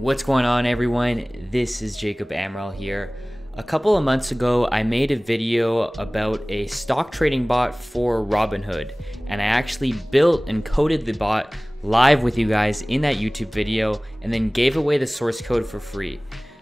What's going on everyone? This is Jacob Amaral here. A couple of months ago, I made a video about a stock trading bot for Robinhood, and I actually built and coded the bot live with you guys in that YouTube video and then gave away the source code for free.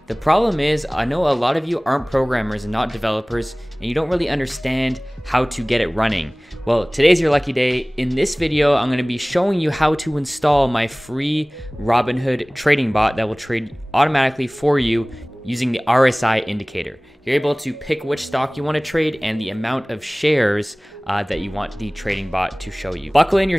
The problem is, I know a lot of you aren't programmers and not developers, and you don't really understand how to get it running. Well, today's your lucky day. In this video, I'm gonna be showing you how to install my free Robinhood trading bot that will trade automatically for you using the RSI indicator. You're able to pick which stock you want to trade and the amount of shares uh, that you want the trading bot to show you. Buckle in your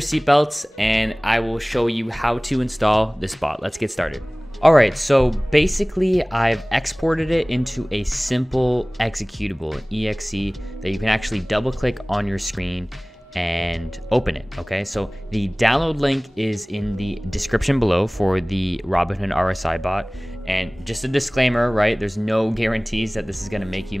seatbelts and I will show you how to install this bot. Let's get started. All right, so basically I've exported it into a simple executable, exe, that you can actually double click on your screen and open it, okay? So the download link is in the description below for the Robinhood RSI bot. And just a disclaimer, right? There's no guarantees that this is gonna make you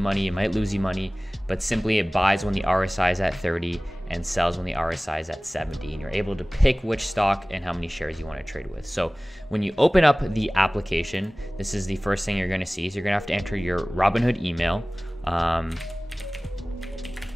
money. It might lose you money, but simply it buys when the RSI is at 30 and sells when the RSI is at 70. And you're able to pick which stock and how many shares you want to trade with. So when you open up the application, this is the first thing you're going to see. is you're going to have to enter your Robinhood email, um,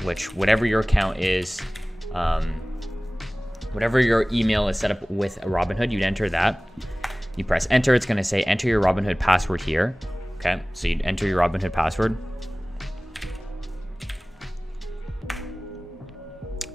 which whatever your account is, um, whatever your email is set up with Robinhood, you'd enter that. You press enter, it's going to say enter your Robinhood password here. Okay, so you'd enter your Robinhood password.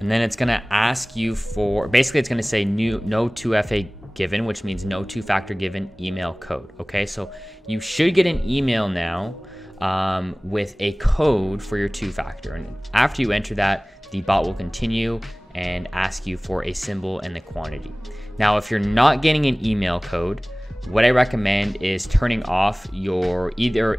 And then it's gonna ask you for, basically it's gonna say new, no 2FA given, which means no two-factor given email code, okay? So you should get an email now um, with a code for your two-factor. And after you enter that, the bot will continue and ask you for a symbol and the quantity. Now, if you're not getting an email code, what I recommend is turning off your either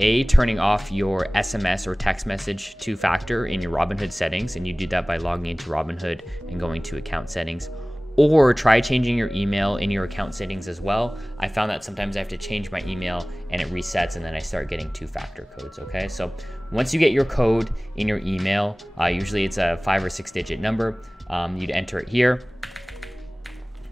a turning off your SMS or text message two factor in your Robinhood settings, and you do that by logging into Robinhood and going to account settings, or try changing your email in your account settings as well. I found that sometimes I have to change my email and it resets, and then I start getting two factor codes. Okay, so once you get your code in your email, uh, usually it's a five or six digit number, um, you'd enter it here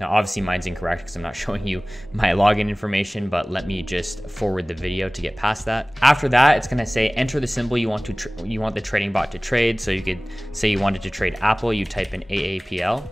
now, obviously mine's incorrect because I'm not showing you my login information, but let me just forward the video to get past that. After that, it's gonna say enter the symbol you want to you want the trading bot to trade. So you could say you wanted to trade Apple, you type in AAPL,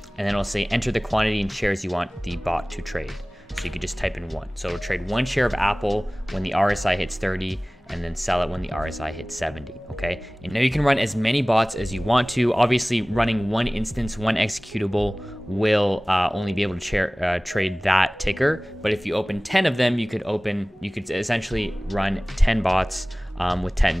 and then it'll say enter the quantity and shares you want the bot to trade. So you could just type in one. So it'll trade one share of Apple when the RSI hits 30 and then sell it when the RSI hits 70, okay? And now you can run as many bots as you want to. Obviously, running one instance, one executable will uh, only be able to uh, trade that ticker. But if you open 10 of them, you could open, you could essentially run 10 bots um, with 10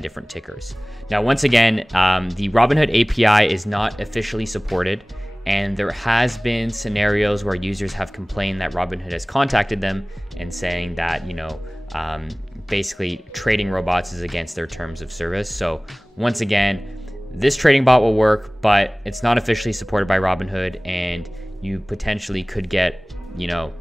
different tickers. Now, once again, um, the Robinhood API is not officially supported. And there has been scenarios where users have complained that Robinhood has contacted them and saying that, you know, um, basically trading robots is against their terms of service. So once again, this trading bot will work, but it's not officially supported by Robinhood, and you potentially could get, you know,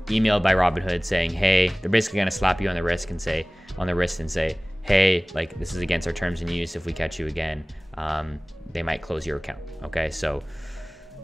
emailed by Robinhood saying, "Hey," they're basically gonna slap you on the wrist and say, on the wrist and say, "Hey, like this is against our terms and use. If we catch you again, um, they might close your account." Okay, so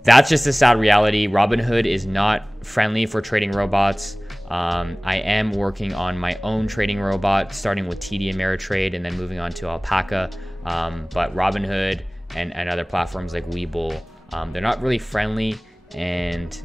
that's just a sad reality. Robinhood is not friendly for trading robots. Um, I am working on my own trading robot, starting with TD Ameritrade and then moving on to Alpaca. Um, but Robinhood and, and other platforms like Webull, um, they're not really friendly and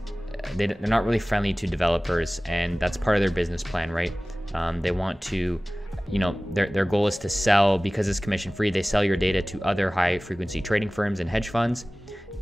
they, are not really friendly to developers. And that's part of their business plan, right? Um, they want to, you know, their, their goal is to sell because it's commission free. They sell your data to other high frequency trading firms and hedge funds.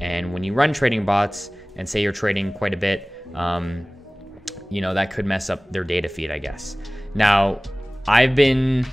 And when you run trading bots and say you're trading quite a bit, um, you know, that could mess up their data feed, I guess. Now, I've been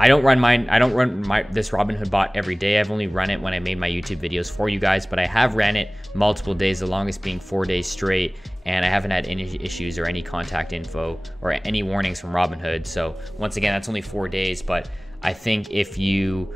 I don't run mine. I don't run my this Robinhood bot every day. I've only run it when I made my YouTube videos for you guys, but I have ran it multiple days, the longest being four days straight, and I haven't had any issues or any contact info or any warnings from Robinhood. So once again, that's only four days, but I think if you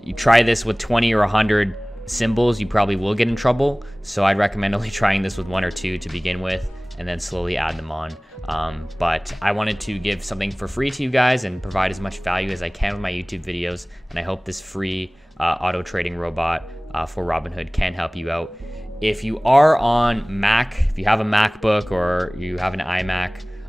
you try this with 20 or 100 symbols, you probably will get in trouble. So I'd recommend only trying this with one or two to begin with and then slowly add them on. Um, but I wanted to give something for free to you guys and provide as much value as I can with my YouTube videos. And I hope this free uh, auto trading robot uh, for Robinhood can help you out. If you are on Mac, if you have a MacBook or you have an iMac,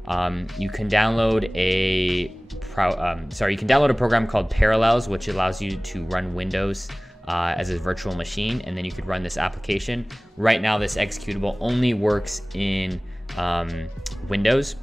um, you can download a um, sorry, you can download a program called Parallels, which allows you to run Windows uh, as a virtual machine, and then you could run this application. Right now, this executable only works in um, Windows,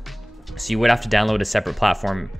so you would have to download a separate platform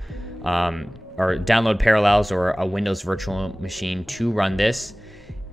um, or download Parallels or a Windows virtual machine to run this.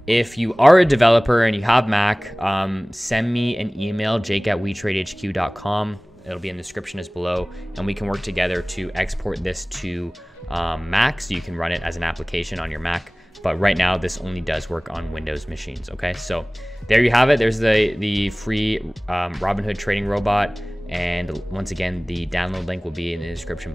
If you are a developer and you have Mac, um, send me an email, jake at wetradehq.com. It'll be in the description as below, and we can work together to export this to um, Mac so you can run it as an application on your Mac. But right now, this only does work on Windows machines. Okay, so there you have it. There's the the free um, Robinhood trading robot, and once again, the download link will be in the description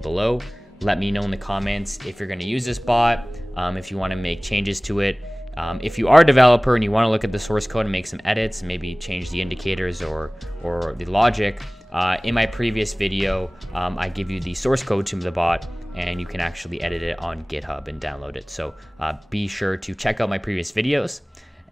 below. Let me know in the comments if you're going to use this bot, um, if you want to make changes to it. Um, if you are a developer and you want to look at the source code and make some edits, maybe change the indicators or or the logic, uh, in my previous video, um, I give you the source code to the bot and you can actually edit it on GitHub and download it. So uh, be sure to check out my previous videos.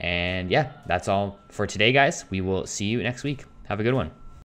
And yeah, that's all for today, guys. We will see you next week. Have a good one.